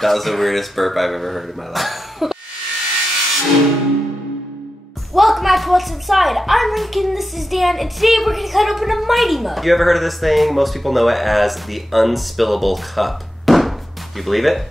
That was the weirdest burp I've ever heard in my life. Welcome back to What's Inside. I'm Lincoln, this is Dan, and today we're gonna cut open a Mighty Mug. You ever heard of this thing? Most people know it as the unspillable cup. Do you believe it?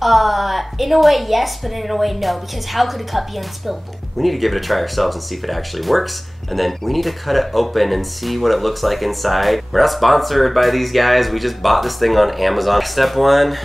Uh, in a way, yes, but in a way, no, because how could a cup be unspillable? We need to give it a try ourselves and see if it actually works. And then we need to cut it open and see what it looks like inside. We're not sponsored by these guys. We just bought this thing on Amazon. Step one,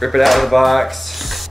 rip it out of the box.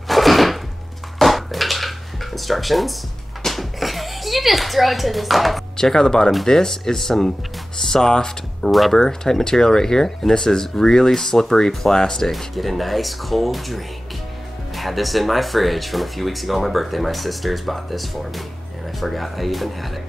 Instructions. you just throw it to the side. Check out the bottom. This is some soft rubber type material right here. And this is really slippery plastic. Get a nice cold drink. I had this in my fridge from a few weeks ago on my birthday. My sisters bought this for me. And I forgot I even had it.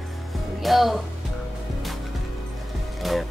Yo, Yeah.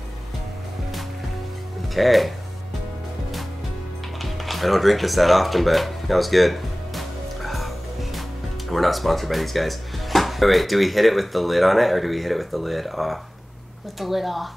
Okay. I don't drink this that often, but that was good. We're not sponsored by these guys. Wait, wait, do we hit it with the lid on it or do we hit it with the lid off? with the lid off.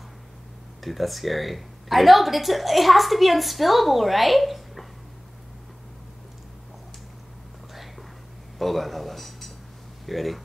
Dude, that's scary. I know, but it's it has to be unspillable, right? Hold on, hold on. You ready?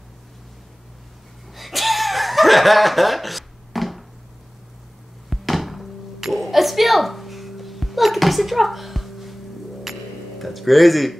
It spilled. Look, there's a drop. That's crazy.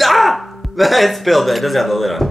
Ah! it spilled, but it doesn't have the lid on.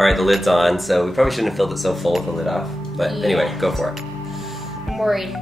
All right, the lid's on, so we probably shouldn't have filled it so full with the lid off. But anyway, go for it. I'm worried.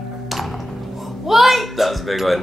What? That was a big one.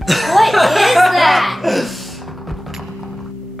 What is that?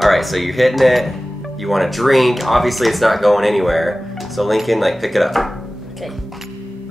All right, so you're hitting it. You want a drink. Obviously, it's not going anywhere. So Lincoln, like, pick it up.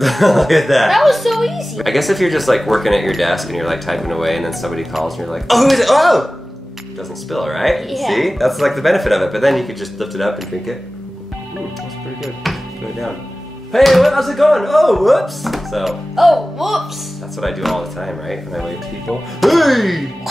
Okay. Look at that. That was so easy. I guess if you're just like working at your desk and you're like typing away, and then somebody calls and you're like, "Oh, who is it? Oh!" It doesn't spill, right? Yeah. See, that's like the benefit of it. But then you could just lift it up and drink it. Mm, that's pretty good. Put it down. Hey, what, how's it going? Oh, whoops. So Oh, whoops. that's what I do all the time, right? When I wave to people. Hey.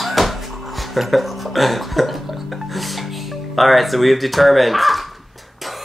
all right, so we have determined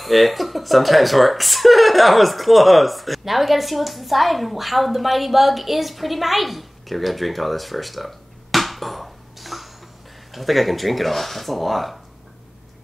it sometimes works. that was close. Now we gotta see what's inside and how the Mighty Mug is pretty mighty. Okay, we gotta drink all this first though. Oh. I don't think I can drink it all. That's a lot.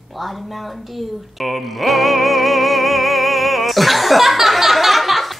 A lot of Mountain Dew.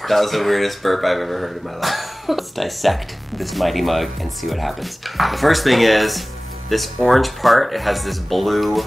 That was the weirdest burp I've ever heard in my life. Let's dissect this mighty mug and see what happens. The first thing is this orange part, it has this blue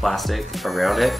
plastic around it.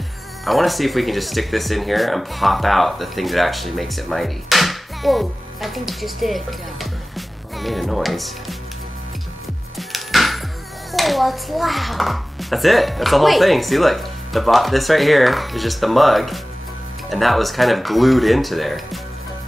I wanna see if we can just stick this in here and pop out the thing that actually makes it mighty. Whoa, I think you just did. It made a noise. Oh, that's loud. That's it. That's the whole Wait. thing. See, look, the bo- this right here is just the mug, and that was kind of glued into there.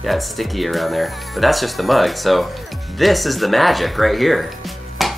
Yeah, it's sticky around there, but that's just the mug. So this is the magic right here.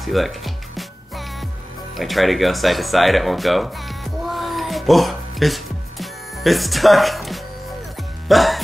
See, look. If I try to go side to side, it won't go. What? Oh, it's it's stuck. what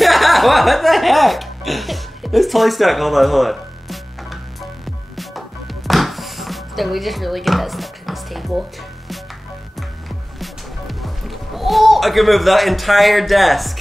the heck? It's totally stuck. Hold on, hold on. Did we just really get that stuck to this table? Oh! I can move the entire desk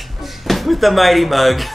with the mighty mug.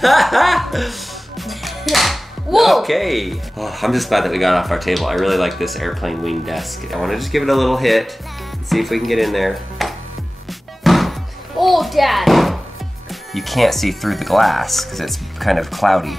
Whoa! Okay. Oh, I'm just glad that we got off our table. I really like this airplane wing desk. I want to just give it a little hit and see if we can get in there. Dad. You can't see through the glass because it's kind of cloudy.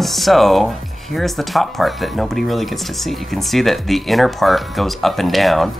So here's the top part that nobody really gets to see. You can see that the inner part goes up and down.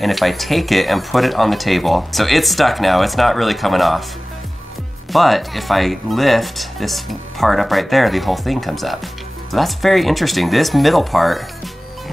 And if I take it and put it on the table, so it's stuck now, it's not really coming off. But if I lift this part up right there, the whole thing comes up. So that's very interesting. This middle part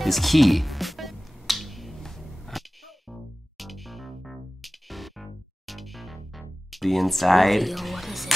is key. The inside. Yo, what is it?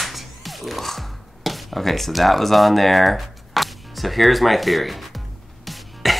Okay, so that was on there. So here's my theory.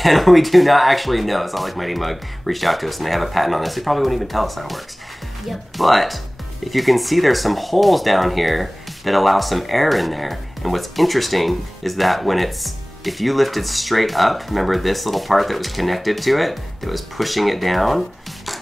And we do not actually know. It's not like Mighty Mug reached out to us and they have a patent on this. They probably wouldn't even tell us how it works. Yep. But if you can see there's some holes down here that allow some air in there. And what's interesting is that when it's, if you lift it straight up, remember this little part that was connected to it, that was pushing it down?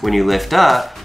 When you lift up,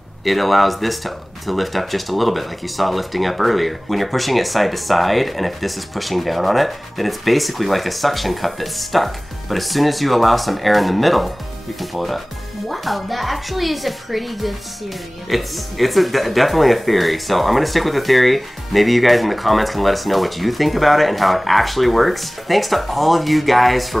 it allows this to, to lift up just a little bit like you saw lifting up earlier. When you're pushing it side to side and if this is pushing down on it, then it's basically like a suction cup that's stuck. But as soon as you allow some air in the middle, you can pull it up. Wow, that actually is a pretty good theory. It's it's a, definitely a theory. So I'm gonna stick with the theory. Maybe you guys in the comments can let us know what you think about it and how it actually works. Thanks to all of you guys for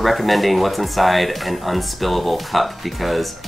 recommending what's inside an unspillable cup because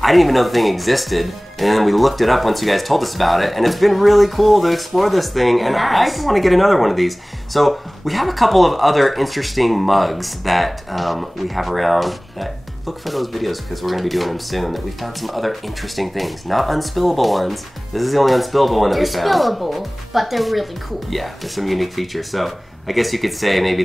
I didn't even know the thing existed. And then we looked it up once you guys told us about it, and it's been really cool to explore this thing, and. I want to get another one of these. So we have a couple of other interesting mugs that um, we have around that look for those videos because we're going to be doing them soon. That we found some other interesting things, not unspillable ones. This is the only unspillable one that they're we found. They're spillable, but they're really cool. Yeah, there's some unique features. So I guess you could say maybe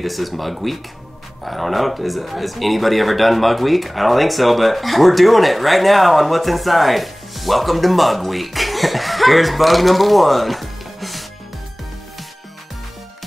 this is Mug Week. I don't know. Is it, has anybody ever done Mug Week? I don't think so, but we're doing it right now on What's Inside. Welcome to Mug Week. Here's bug number one.